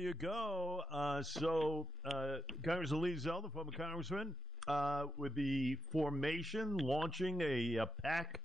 you go. Uh, so, uh, Congressman Lee Zeldin, former congressman, uh, with the formation launching a, a PAC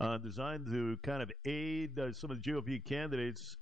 uh, designed to kind of aid uh, some of the GOP candidates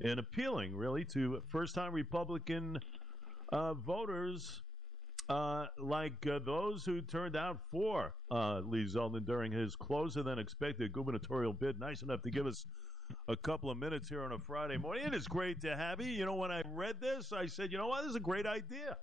in appealing, really, to first-time Republican uh, voters like those who turned out for Lee Zeldin during his closer than expected gubernatorial bid. Nice enough to give us a couple of minutes here on a Friday morning. It is great to have you. You know, when I read this, I said, you know what, this is a great idea.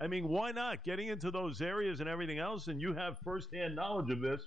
I mean, why not? Getting into those areas and everything else, and you have firsthand knowledge of this.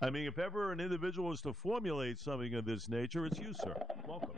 I mean, if ever an individual is to formulate something of this nature, it's you, sir. Welcome.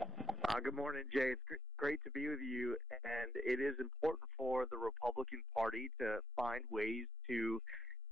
Uh, good morning, Jay. It's gr- great to be with you, and it is important for the Republican Party to find ways to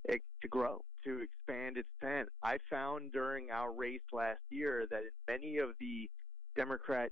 eh, to grow, to expand its tent. I found during our race last year that in many of the Democrat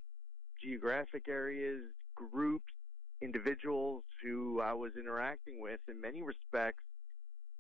geographic areas, groups, individuals who I was interacting with, in many respects,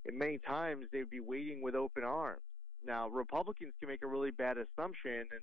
and many times they'd be waiting with open arms. Now, Republicans can make a really bad assumption and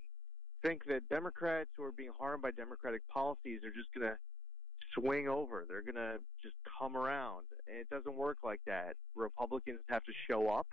think that Democrats who are being harmed by Democratic policies are just going to swing over. They're going to just come around. And it doesn't work like that. Republicans have to show up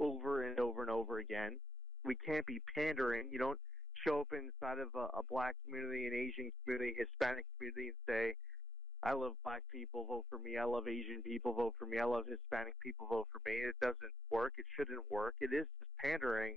over and over and over again. We can't be pandering. You don't show up inside of a, a black community, an Asian community, Hispanic community, and say, I love black people, vote for me. I love Asian people, vote for me. I love Hispanic people, vote for me. It doesn't work. It shouldn't work. It is just pandering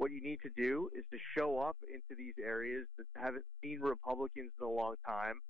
what you need to do is to show up into these areas that haven't seen Republicans in a long time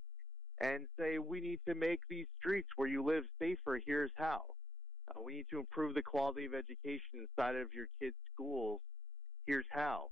and say, we need to make these streets where you live safer. Here's how. Uh, we need to improve the quality of education inside of your kids' schools. Here's how.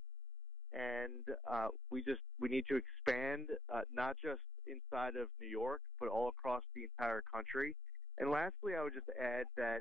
And uh, we just we need to expand uh, not just inside of New York, but all across the entire country. And lastly, I would just add that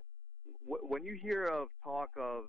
w- when you hear of talk of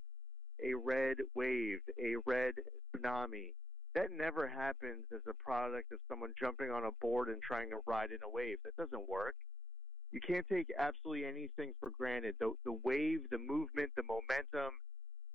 a red wave, a red tsunami. That never happens as a product of someone jumping on a board and trying to ride in a wave. That doesn't work. You can't take absolutely anything for granted. The, the wave, the movement, the momentum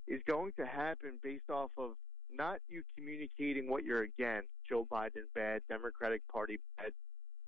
is going to happen based off of not you communicating what you're against. Joe Biden bad, Democratic Party bad.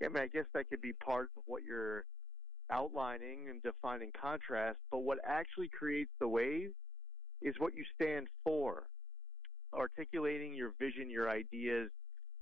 I mean, I guess that could be part of what you're outlining and defining contrast. But what actually creates the wave is what you stand for, articulating your vision, your ideas,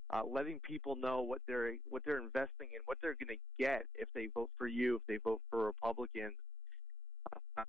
uh, letting people know what they're what they're investing in, what they're going to get if they vote for you, if they vote for Republicans. Uh,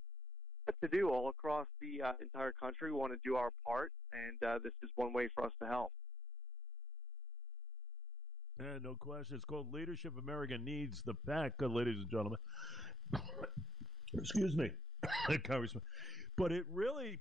what to do all across the uh, entire country. We want to do our part, and uh, this is one way for us to help. Yeah, no question. It's called Leadership America Needs the PAC, uh, ladies and gentlemen. Excuse me, Congressman. But it really,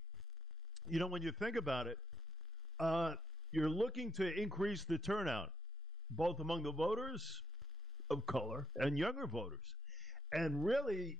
you know, when you think about it, uh, you're looking to increase the turnout, both among the voters of color and younger voters. And really,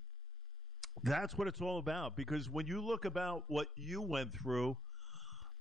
that's what it's all about. Because when you look about what you went through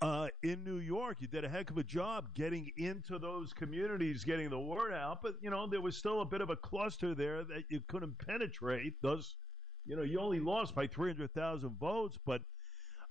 uh, in New York, you did a heck of a job getting into those communities, getting the word out. But, you know, there was still a bit of a cluster there that you couldn't penetrate. Thus, you know, you only lost by 300,000 votes, but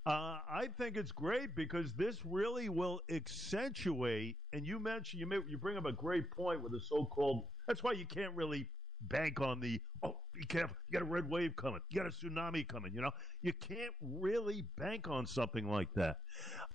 uh, I think it's great because this really will accentuate. And you mentioned you may, you bring up a great point with the so-called. That's why you can't really bank on the. Oh, be careful! You got a red wave coming. You got a tsunami coming. You know, you can't really bank on something like that.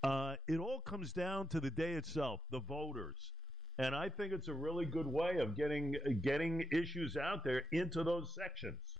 Uh, it all comes down to the day itself, the voters. And I think it's a really good way of getting getting issues out there into those sections.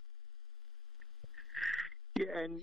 Yeah, and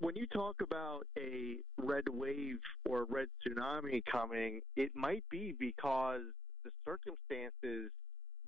when you talk about a red wave or red tsunami coming, it might be because the circumstances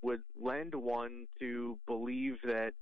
would lend one to believe that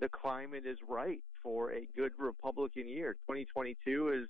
the climate is right for a good Republican year. 2022 is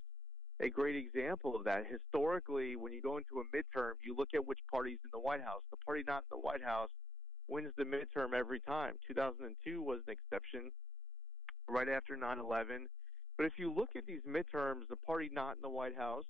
a great example of that. Historically, when you go into a midterm, you look at which party's in the White House. The party not in the White House wins the midterm every time. 2002 was an exception right after 9 11 but if you look at these midterms, the party not in the White House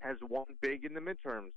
has won big in the midterms.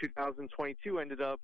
2022 ended up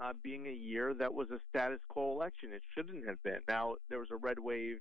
uh, being a year that was a status quo election. It shouldn't have been. Now, there was a red wave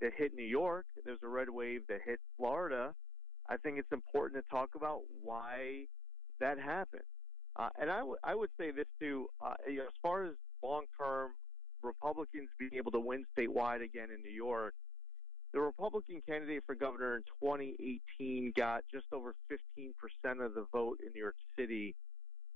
that hit New York, there's a red wave that hit Florida. I think it's important to talk about why that happened. Uh, and I, w- I would say this too, uh, you know, as far as long term Republicans being able to win statewide again in New York, the Republican candidate for governor in 2018 got just over 15% of the vote in New York City.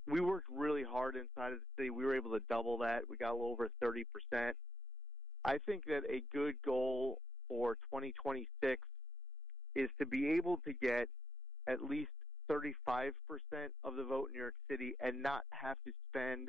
We worked really hard inside of the city. We were able to double that. We got a little over 30%. I think that a good goal for 2026 is to be able to get at least 35% of the vote in New York City and not have to spend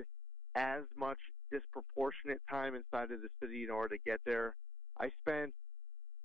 as much disproportionate time inside of the city in order to get there. I spent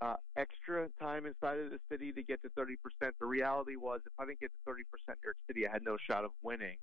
uh, extra time inside of the city to get to 30%. The reality was, if I didn't get to 30% in New York City, I had no shot of winning.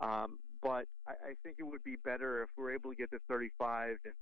Um, but I, I think it would be better if we were able to get to 35 and,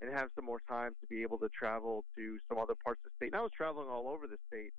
and have some more time to be able to travel to some other parts of the state. And I was traveling all over the state.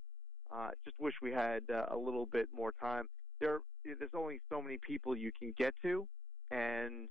Uh, just wish we had uh, a little bit more time. There, there's only so many people you can get to, and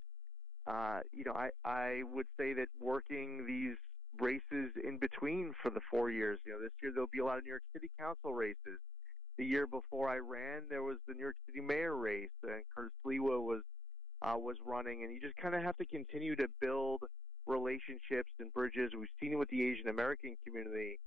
uh, you know, I I would say that working these races in between for the four years. You know, this year there'll be a lot of New York City Council races. The year before I ran, there was the New York City Mayor race, and Curtis Sliwa was uh, was running. And you just kind of have to continue to build relationships and bridges. We've seen it with the Asian American community,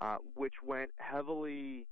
uh, which went heavily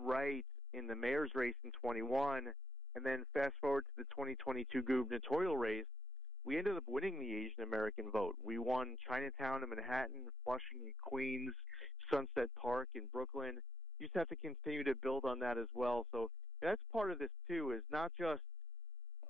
right in the mayor's race in 21, and then fast forward to the 2022 gubernatorial race we ended up winning the Asian American vote. We won Chinatown and Manhattan, Flushing and Queens, Sunset Park in Brooklyn. You just have to continue to build on that as well. So that's part of this too, is not just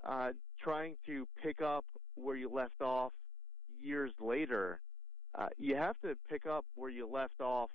uh, trying to pick up where you left off years later. Uh, you have to pick up where you left off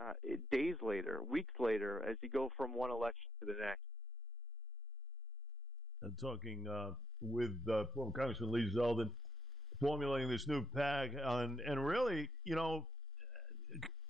uh, days later, weeks later, as you go from one election to the next. I'm talking uh, with uh, former Congressman Lee Zeldin, formulating this new PAC, and, and really, you know,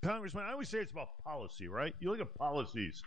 Congressman, I always say it's about policy, right? You look at policies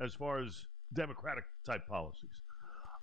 as far as democratic type policies.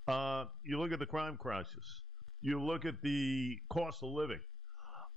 Uh, you look at the crime crisis. You look at the cost of living.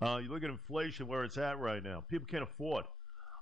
Uh, you look at inflation where it's at right now. People can't afford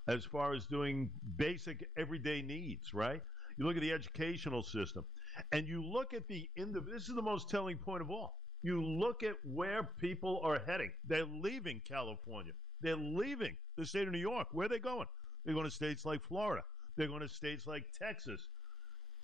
as far as doing basic everyday needs, right? You look at the educational system. And you look at the indiv- this is the most telling point of all. You look at where people are heading. They're leaving California. They're leaving the state of New York. Where are they going? They're going to states like Florida. They're going to states like Texas,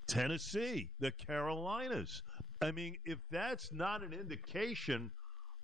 Tennessee, the Carolinas. I mean, if that's not an indication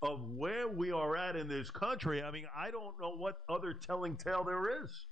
of where we are at in this country, I mean, I don't know what other telling tale there is.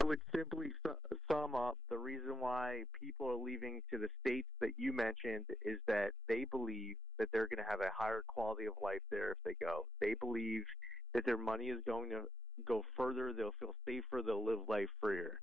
I would simply sum up the reason why people are leaving to the states that you mentioned is that they believe that they're going to have a higher quality of life there if they go. They believe that their money is going to go further, they'll feel safer, they'll live life freer.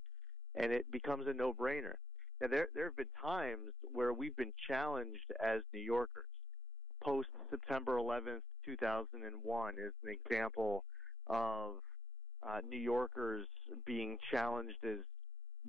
And it becomes a no brainer. Now, there, there have been times where we've been challenged as New Yorkers. Post September 11th, 2001 is an example of uh, New Yorkers being challenged as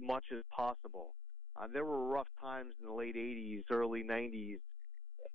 much as possible. Uh, there were rough times in the late 80s, early 90s.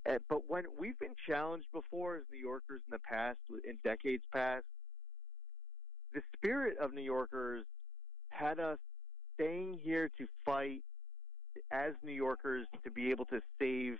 Uh, but when we've been challenged before as New Yorkers in the past, in decades past, the spirit of New Yorkers had us staying here to fight as New Yorkers to be able to save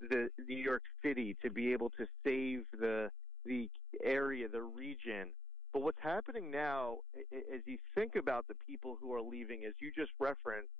the New York City, to be able to save the the area, the region, but what's happening now, as you think about the people who are leaving, as you just referenced,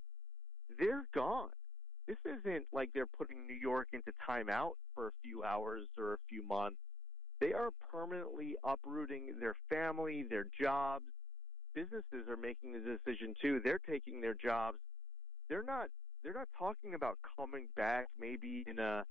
they're gone. This isn't like they're putting New York into timeout for a few hours or a few months. They are permanently uprooting their family, their jobs. Businesses are making the decision too. They're taking their jobs. They're not. They're not talking about coming back maybe in a,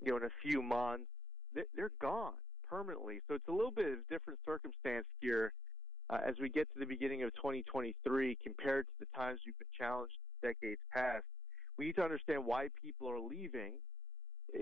you know, in a few months. They're gone permanently. So it's a little bit of different circumstance here uh, as we get to the beginning of 2023 compared to the times we've been challenged decades past. We need to understand why people are leaving,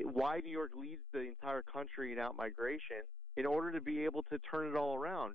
why New York leads the entire country in outmigration in order to be able to turn it all around.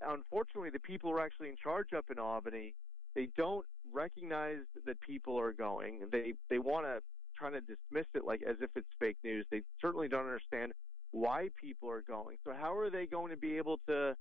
Unfortunately, the people who are actually in charge up in Albany, they don't recognize that people are going. They they want to try to dismiss it like as if it's fake news. They certainly don't understand why people are going. So how are they going to be able to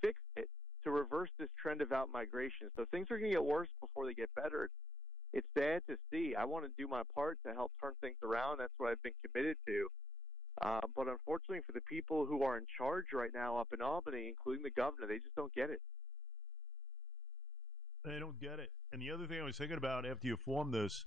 fix it to reverse this trend of out migration? So things are going to get worse before they get better. it's sad to see. I want to do my part to help turn things around. That's what I've been committed to. Uh, but unfortunately, for the people who are in charge right now up in Albany, including the governor, they just don't get it. They don't get it. And the other thing I was thinking about after you formed this,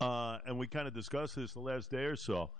uh, and we kind of discussed this the last day or so,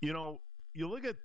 you know, you look at,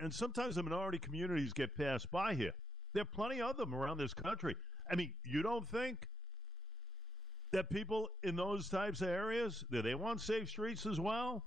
and sometimes the minority communities get passed by here. There are plenty of them around this country. I mean, you don't think that people in those types of areas do they want safe streets as well?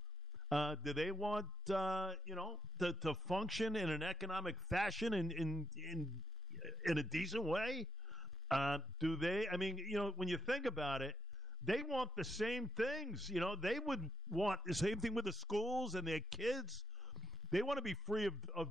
Uh, do they want uh, you know to, to function in an economic fashion in in in, in a decent way? Uh, do they? I mean, you know, when you think about it, they want the same things. You know, they would want the same thing with the schools and their kids. They want to be free of, of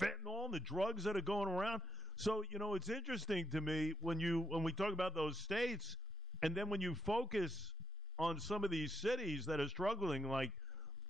fentanyl and the drugs that are going around. So, you know, it's interesting to me when you when we talk about those states, and then when you focus on some of these cities that are struggling, like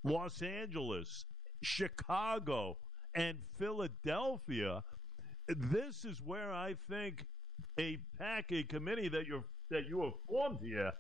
Los Angeles, Chicago, and Philadelphia. This is where I think a PAC, a committee that you're that you have formed here,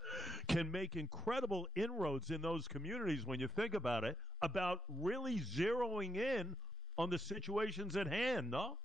can make incredible inroads in those communities when you think about it, about really zeroing in on the situations at hand, no?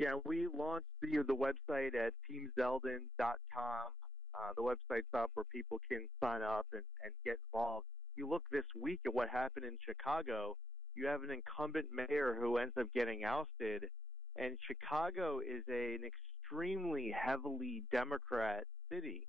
Yeah, we launched the, the website at teamzeldin.com. Uh, the website's up where people can sign up and, and get involved you look this week at what happened in Chicago, you have an incumbent mayor who ends up getting ousted. And Chicago is a, an extremely heavily Democrat city.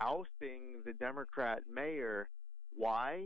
Ousting the Democrat mayor. Why?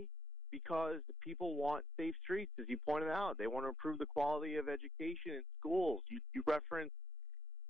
Because people want safe streets, as you pointed out. They want to improve the quality of education in schools. You, you referenced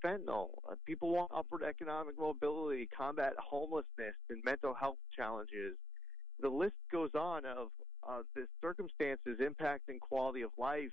fentanyl. Uh, people want upward economic mobility, combat homelessness and mental health challenges the list goes on of uh, the circumstances impacting quality of life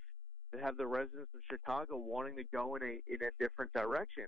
that have the residents of Chicago wanting to go in a in a different direction.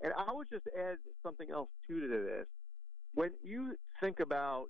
And I would just add something else too to this. When you think about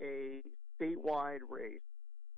a statewide race,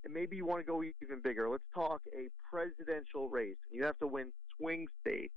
and maybe you want to go even bigger, let's talk a presidential race. You have to win swing states.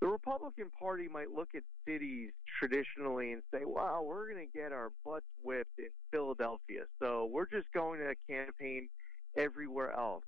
The Republican Party might look at cities traditionally and say, wow, we're going to get our butts whipped in Philadelphia, so we're just going to campaign everywhere else.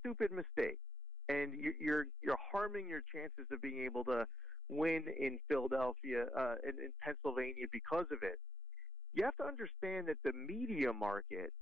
Stupid mistake. And you're, you're harming your chances of being able to win in Philadelphia uh, and in Pennsylvania because of it. You have to understand that the media market,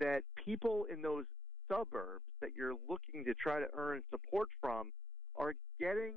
that people in those suburbs that you're looking to try to earn support from are getting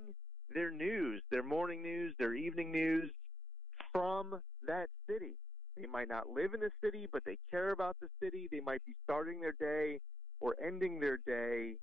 their news, their morning news, their evening news from that city. They might not live in the city, but they care about the city. They might be starting their day or ending their day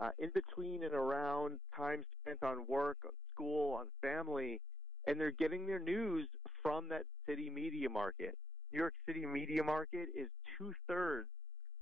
uh, in between and around time spent on work, school, on family, and they're getting their news from that city media market. New York City media market is two thirds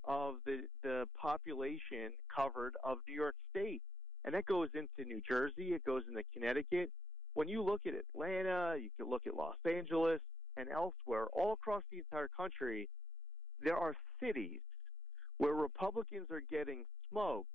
of the, the population covered of New York State. And that goes into New Jersey, it goes into Connecticut. When you look at Atlanta, you can look at Los Angeles and elsewhere, all across the entire country, there are cities where Republicans are getting smoked,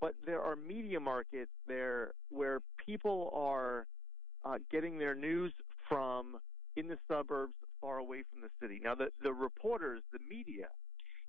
but there are media markets there where people are uh, getting their news from in the suburbs far away from the city. Now, the, the reporters, the media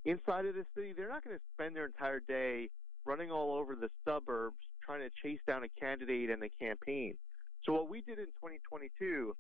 inside of the city, they're not going to spend their entire day running all over the suburbs trying to chase down a candidate and a campaign. So what we did in 2022,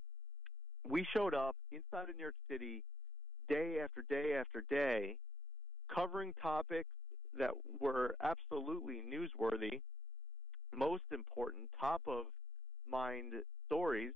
we showed up inside of New York City day after day after day, covering topics that were absolutely newsworthy, most important, top of mind stories,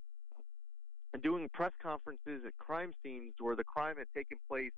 and doing press conferences at crime scenes where the crime had taken place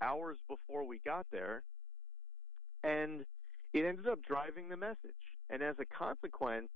hours before we got there. And it ended up driving the message. And as a consequence,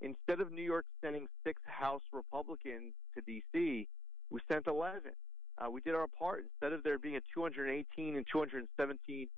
instead of New York sending six House Republicans to D.C., we sent 11. Uh, we did our part. Instead of there being a 218 and 217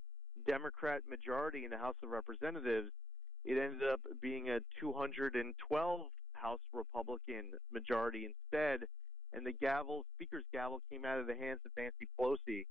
Democrat majority in the House of Representatives, it ended up being a 212 House Republican majority instead. And the gavel, Speaker's gavel, came out of the hands of Nancy Pelosi.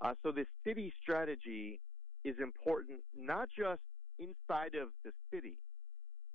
Uh, so the city strategy is important, not just inside of the city,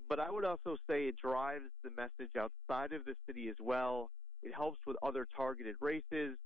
but I would also say it drives the message outside of the city as well. It helps with other targeted races.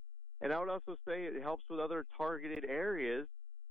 And I would also say it helps with other targeted areas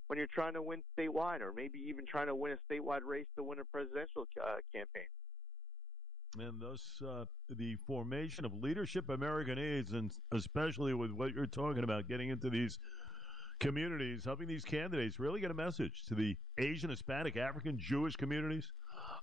when you're trying to win statewide or maybe even trying to win a statewide race to win a presidential uh, campaign. And thus, uh, the formation of Leadership America Needs, and especially with what you're talking about, getting into these communities, helping these candidates really get a message to the Asian, Hispanic, African, Jewish communities,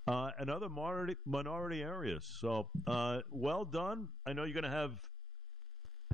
uh, and other minority, minority areas. So, uh, well done. I know you're going to have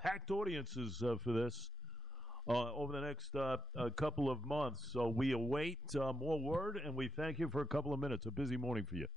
packed audiences uh, for this. Uh, over the next uh, couple of months. So we await uh, more word, and we thank you for a couple of minutes. A busy morning for you.